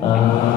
呃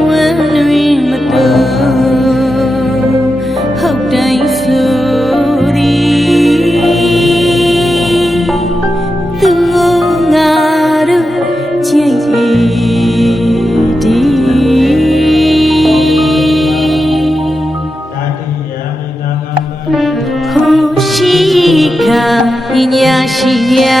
ညီညာရှိရာ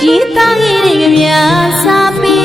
ရေးသားခဲ့တဲ့ကြများစာပေ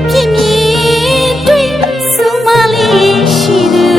အပြစ်မြင်တွေ့ဆုံးမလေးရှိသူ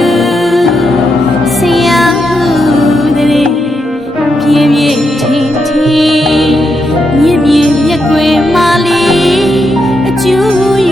ဆရာဟုတဲ့ပြင်းပြင်းထင်ထင်မြင့်မြင့်မျက်ကွယ်မလေးအကျူး၍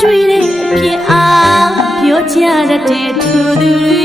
တွေ့တဲ့အပြစ်အားပြောကြရတဲ့ထူသူတွေ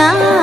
ya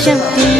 上提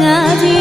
啊！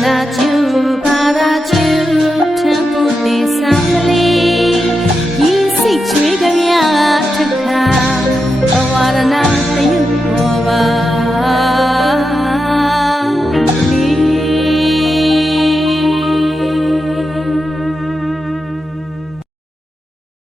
放ち